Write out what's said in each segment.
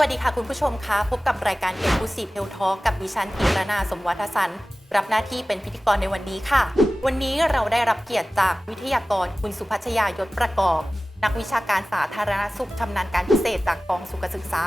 วัสดีค่ะคุณผู้ชมคะพบกับรายการเอ็กูซีเพลทอกับดิฉันกิรนาสมวัฒสันรับหน้าที่เป็นพิธีกรในวันนี้ค่ะ วันนี้เราได้รับเกียรติจากวิทยากรคุณสุพัชยายศประกอบ นักวิชาการสาธารณสุขชำนาญการพิเศษจากกองสุขศึกษา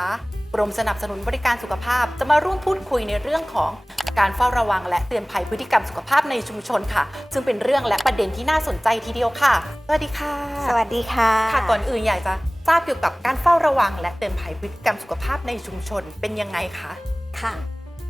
กรมสนับสนุนบริการสุขภาพ จะมาร่วมพูดคุยในเรื่องของการเฝ้าระวัง และเตือนภัยพฤติกรรมสุขภาพในชุมชนค่ะ ซึ่งเป็นเรื่องและประเด็นที่น่าสนใจทีเดียวค่ะ สวัสดีค่ะ สวัสดีค่ะ ค่ะก่อนอื่นอยากจะท ราบเกี่ยวกับการเฝ้าระวัง และเตือนภัยพฤติกรรมสุขภาพในชุมชนเป็นยังไงคะค่ะ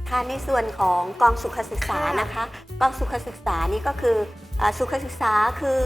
ค่ะในส่วนของกองสุขศึกษาค่ะนะคะกองสุขศึกษานี่ก็คือเอ่อสุขศึกษาคือ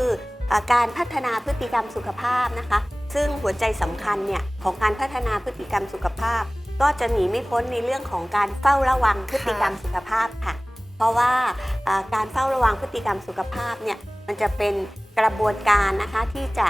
เอ่อการพัฒนาพฤติกรรมสุขภาพนะคะ ซึ่งหัวใจสำคัญเนี่ยของการพัฒนาพฤติกรรมสุขภาพ ก็จะหนีไม่พ้นในเรื่องของการเฝ้าระวังพฤติกรรมสุขภาพค่ะ เพราะว่าเอ่อการเฝ้าระวังพฤติกรรมสุขภาพเนี่ยมันจะเป็นกระบวนการนะคะที่จะ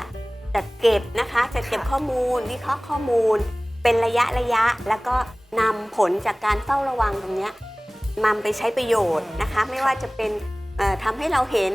จัดเก็บนะคะจัดเก็บข้อมูล วิเคราะห์ข้อมูล เป็นระยะระยะ แล้วก็นำผลจากการเฝ้าระวังตรงนี้ยนำไปใช้ประโยชน์นะคะ ไม่ว่าจะเป็นทำให้เราเห็น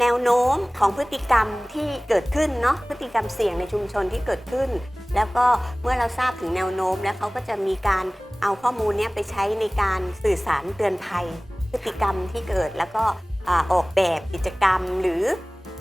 แนวโน้มของพฤติกรรมที่เกิดขึ้นเนาะพฤติกรรมเสี่ยงในชุมชนที่เกิดขึ้น แล้วก็เมื่อเราทราบถึงแนวโน้ม แล้วเขาก็จะมีการเอาข้อมูลนี้ไปใช้ในการสื่อสารเตือนภัย พฤติกรรมที่เกิดแล้วก็อออกแบบกิจกรรมหรือ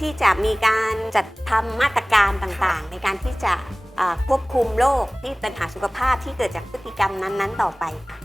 ที่จะมีการจัดทำมาตรการต่างๆ ในการที่จะอ่าควบคุมโรคที่ปัญหาสุขภาพที่เกิดจากพฤติกรรมนั้นๆ ต่อไปค่ะ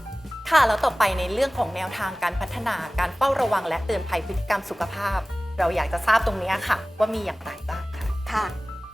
ค่ะแล้วต่อไปในเรื่องของแนวทางการพัฒนาการเฝ้าระวังและเตือนภัยพฤติกรรมสุขภาพ เราอยากจะทราบตรงนี้ค่ะ ว่ามีอย่างไรบ้างค่ะค่ะ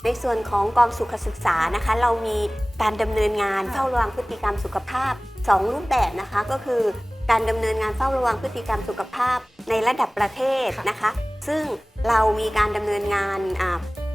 ในส่วนของกองสุขศึกษานะคะ เรามีการดำเนินงานค่ะเฝ้าระวังพฤติกรรมสุขภาพ 2 รูปแบบนะคะก็คือการดำเนินงานเฝ้าระวังพฤติกรรมสุขภาพในระดับประเทศนะคะ ซึ่ง เรามีการดำเนินงาน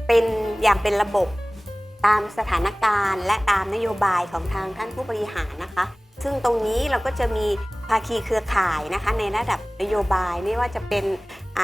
เป็นอย่างเป็นระบบตามสถานการณ์ และตามนโยบายของทางท่านผู้บริหารนะคะ ซึ่งตรงนี้เราก็จะมีภาคีเครือข่ายนะคะ ในระดับนโยบายไม่ว่าจะเป็น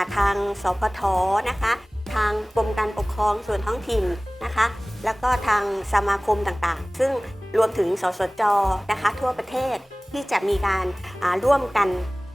าทางสพทนะคะ ทางกรมการปกครองส่วนท้องถิ่นนะคะ แล้วก็ทางสมาคมต่างๆ ซึ่งรวมถึงสสจนะคะ ทั่วประเทศที่จะมีการาร่วมกัน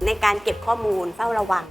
ในการเก็บข้อมูลเฝ้าระวัง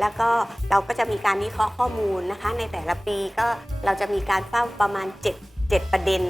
แล้วก็เราก็จะมีการวิเคราะห์ข้อมูลนะคะ ในแต่ละปีก็เราจะมีการเฝ้าประมาณ 7 7 ประเด็น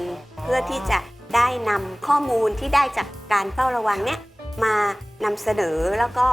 เพื่อที่จะได้นำข้อมูลที่ได้จากการเฝ้าระวังเนี้ยมานำเสนอแล้วก็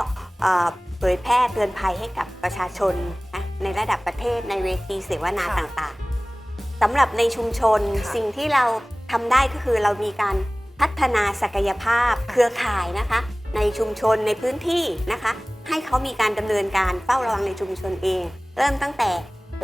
เอ่อเผยแพร่เตือนภัยให้กับประชาชนนะในระดับประเทศในเวทีเสวนาค่ะต่างๆสำหรับในชุมชนค่ะสิ่งที่เราทำได้ก็คือเรามีการพัฒนาศักยภาพค่ะเครือข่ายนะคะ ในชุมชนในพื้นที่นะคะ ให้เขามีการดำเนินการเฝ้าระวังในชุมชนเอง เริ่มตั้งแต่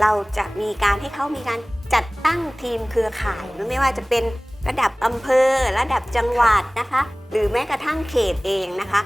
เราจะมีการให้เขามีการจัดตั้งทีมเครือข่ายไม่ว่าจะเป็นระดับอำเภอ ระดับจังหวัดนะคะ หรือแม้กระทั่งเขตเองนะคะ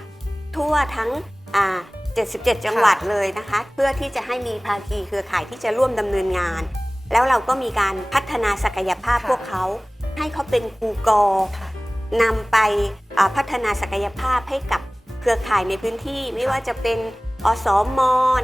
ทั่วทั้งอ่า77 จังหวัดเลยนะคะ เพื่อที่จะให้มีภาคีเครือข่ายที่จะร่วมดำเนินงาน แล้วเราก็มีการพัฒนาศักยภาพค่ะพวกเขา ให้เขาเป็นครูกอค่ะนำไปอ่าพัฒนาศักยภาพให้กับ เครือข่ายในพื้นที่ไม่ว่าจะเป็นอสม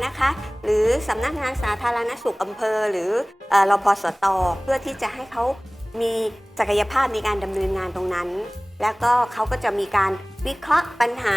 นะคะ หรือสำนักงานสาธารณสุขอำเภอ หรือเอ่อรพสตเพื่อที่จะให้เขามีศักยภาพในการดำเนินงานตรงนั้น แล้วก็เขาก็จะมีการวิเคราะห์ปัญหา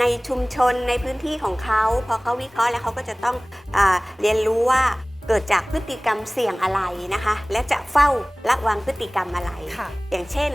ในชุมชนในพื้นที่ของเขาพอเขาวิเคราะห์แล้วเขาก็จะต้องอาเรียนรู้ว่าเกิดจากพฤติกรรมเสี่ยงอะไรนะคะ และจะเฝ้าระวังพฤติกรรมอะไรค่ะอย่างเช่น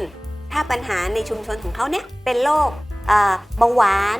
ถ้าปัญหาในชุมชนของเขาเนี่ยเป็นโรค เอ่อเบาหวาน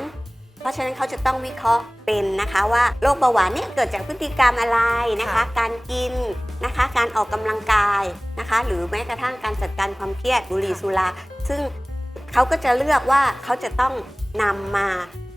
เพราะฉะนั้นเขาจะต้องวิเคราะห์เป็นนะคะว่าโรคเบาหวานเนี่ยเกิดจากพฤติกรรมอะไรนะคะค่ะการกินนะคะ การออกกำลังกายนะคะ หรือแม้กระทั่งการจัดการความเครียดบุหรี่สุราซึ่งเขาก็จะเลือกว่าเขาจะต้องนำมา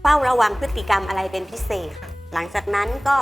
เฝ้าระวังพฤติกรรมอะไรเป็นพิเศษ หลังจากนั้นก็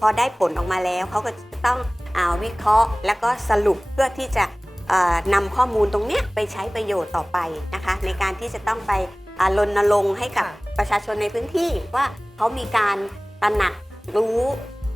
พอได้ผลออกมาแล้วเขาก็จะต้องอาวิเคราะห์ แล้วก็สรุปเพื่อที่จะเอ่อนำข้อมูลตรงเนี้ยไปใช้ประโยชน์ต่อไปนะคะ ในการที่จะต้องไปอ่า รณรงค์ให้กับค่ะประชาชนในพื้นที่ว่าเขามีการตระหนักรู้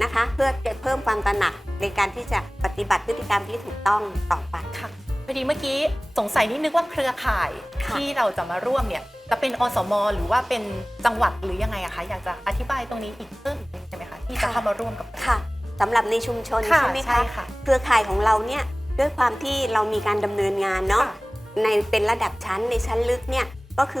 นะคะ เพื่อเพิ่มความตระหนักในการที่จะปฏิบัติพฤติกรรมที่ถูกต้องต่อไปค่ะพอดีเมื่อกี้สงสัยนิดนึกว่าเครือข่ายค่ะที่เราจะมาร่วมเนี่ยจะเป็นอสม หรือว่าเป็นจังหวัดหรือยังไงอะคะอยากจะอธิบายตรงนี้อีกเพิ่มอีกนิดใช่ไหมคะที่จะเข้ามาร่วมกับเราค่ะสำหรับในชุมชนค่ะใช่ไหมใช่คะค่ะเครือข่ายของเราเนี่ยด้วยความที่เรามีการดำเนินงานเนาะค่ะในเป็นระดับชั้นในชั้นลึกเนี่ย ก็คื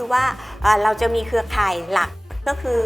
อว่าเอ่อเราจะมีเครือข่ายหลักก็คือ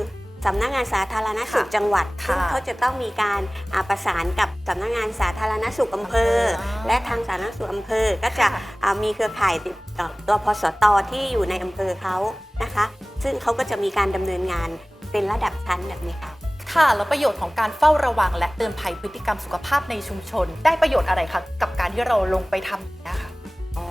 สำนักงานสาธารณสุขค่ะจังหวัดค่ะซึ่งเขาจะต้องมีการอ่าประสานกับสำนักงานสาธารณสุขอำเภออ๋อและทางสาธารณสุขอำเภอ ก็จะค่ะอ่ามีเครือข่ายติดต่อตัวพสตที่อยู่ในอำเภอเขานะคะ ซึ่งเขาก็จะมีการดำเนินงานเป็นระดับชั้นแบบนี้ค่ะค่ะแล้วประโยชน์ของการเฝ้าระวัง และเตือนภัยพฤติกรรมสุขภาพในชุมชน ได้ประโยชน์อะไรคะกับการที่เราลงไปทำนะคะอ๋อ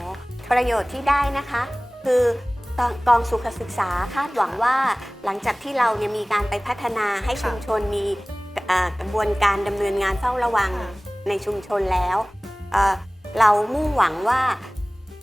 ประโยชน์ที่ได้นะคะ คือ กองกองสุขศึกษาคาดหวังว่า หลังจากที่เราเนี่ยมีการไปพัฒนาให้ค่ะชุมชนมีเอ่อกระบวนการดำเนินงานเฝ้าระวังค่ะในชุมชนแล้วเอ่อเรามุ่งหวังว่า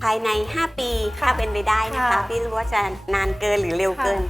ภายใน 5 ปีค่ะถ้าเป็นไปได้นะคะค่ะพี่รู้ว่าจะนานเกินหรือเร็วค่ะเกิน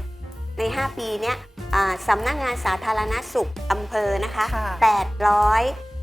ใน 5 ปีเนี้ยอ่าสำนักงานสาธารณสุขอำเภอนะคะค่ะ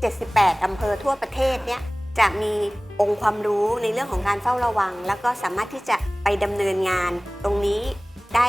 878 อำเภอทั่วประเทศเนี่ย จะมีองค์ความรู้ในเรื่องของการเฝ้าระวัง แล้วก็สามารถที่จะไปดำเนินงาน ตรงนี้ได้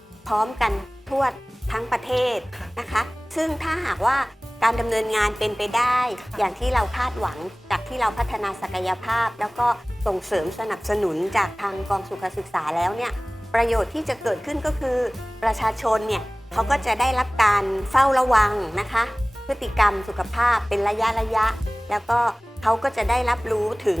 พร้อมกันทั่วทั้งประเทศค่ะนะคะ ซึ่งถ้าหากว่าการดำเนินงานเป็นไปได้ค่ะอย่างที่เราคาดหวังจากที่เราพัฒนาศักยภาพ แล้วก็ส่งเสริมสนับสนุนจากทางกองสุขศึกษาแล้วเนี่ยประโยชน์ที่จะเกิดขึ้นก็คือประชาชนเนี่ยเขาก็จะได้รับการเฝ้าระวังนะคะ พฤติกรรมสุขภาพเป็นระยะระยะ แล้วก็ เขาก็จะได้รับรู้ถึง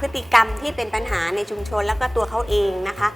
พฤติกรรมที่เป็นปัญหาในชุมชนแล้วก็ตัวเขาเองนะคะ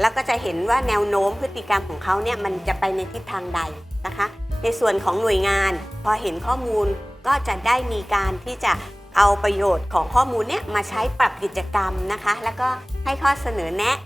แล้วก็จะเห็นว่าแนวโน้มพฤติกรรมของเขาเนี่ยมันจะไปในทิศทางใดนะคะ ในส่วนของหน่วยงาน พอเห็นข้อมูลก็จะได้มีการที่จะเอาประโยชน์ของข้อมูลเนี่ยมาใช้ปรับกิจกรรมนะคะ แล้วก็ให้ข้อเสนอแนะ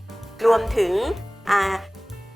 รวมถึง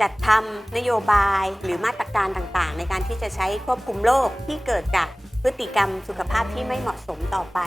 จัดทำนโยบายหรือมาตรการต่างๆ ในการที่จะใช้ควบคุมโรคที่เกิดจาก พฤติกรรมสุขภาพที่ไม่เหมาะสมต่อไป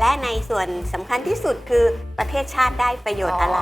และในส่วนสำคัญที่สุดคือประเทศชาติได้ประโยชน์อะไร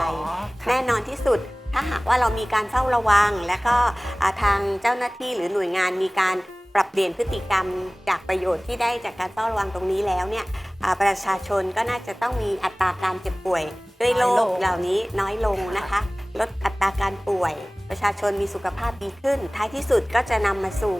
ค่ะแน่นอนที่สุดถ้าหากว่าเรามีการเฝ้าระวัง และก็อ่าทางเจ้าหน้าที่หรือหน่วยงานมีการปรับเปลี่ยนพฤติกรรมจากประโยชน์ที่ได้จากการเฝ้าระวังตรงนี้แล้วเนี่ยอ่าประชาชนก็น่าจะต้องมีอัตราการเจ็บป่วย ด้วยโรน้อยลคงเหล่านี้น้อยลงนะคะ ลดอัตราการป่วย ประชาชนมีสุขภาพดีขึ้น ท้ายที่สุดก็จะนำมาสู่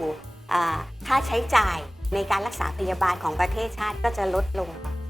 อ่าค่าใช้จ่าย ในการรักษาพยาบาลของประเทศชาติก็จะลดลง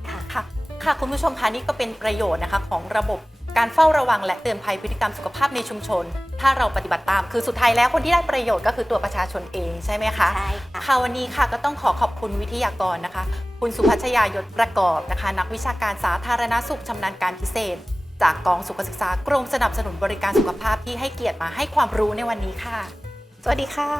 ค่ะ ค่ะ ค่ะ คุณผู้ชมคะนี่ก็เป็นประโยชน์นะคะของระบบการเฝ้าระวังและเตือนภัยพฤติกรรมสุขภาพในชุมชน ถ้าเราปฏิบัติตาม คือสุดท้ายแล้วคนที่ได้ประโยชน์ก็คือตัวประชาชนเองใช่ไหมคะ ใช่ค่ะ ค่ะวันนี้ค่ะก็ต้องขอขอบคุณวิทยากรนะคะ คุณสุพัชยายศประกอบนะคะ นักวิชาการสาธารณสุขชำนาญการพิเศษ จากกองสุขศึกษากรมสนับสนุนบริการสุขภาพที่ให้เกียรติมาให้ความรู้ในวันนี้ค่ะ สวัสดีค่ะ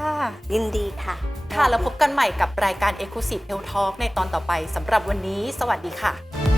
ยินดีค่ะ ค่ะ แล้วพบกันใหม่กับรายการ Exclusive Health Talk ในตอนต่อไปสำหรับวันนี้ สวัสดีค่ะ